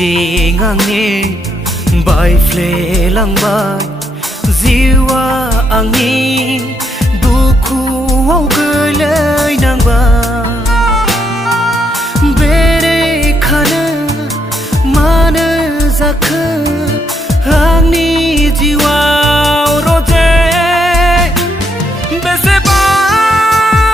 gì ngang ni bay phle lang bay ziwa anh ni du khu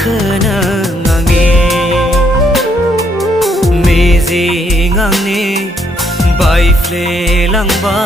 khana ngangi mezi ngangni bai fle langba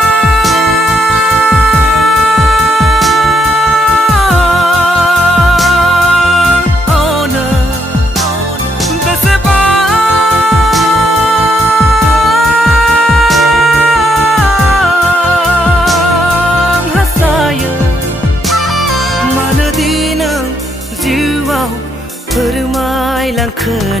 Bermain langkah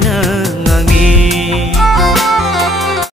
nangis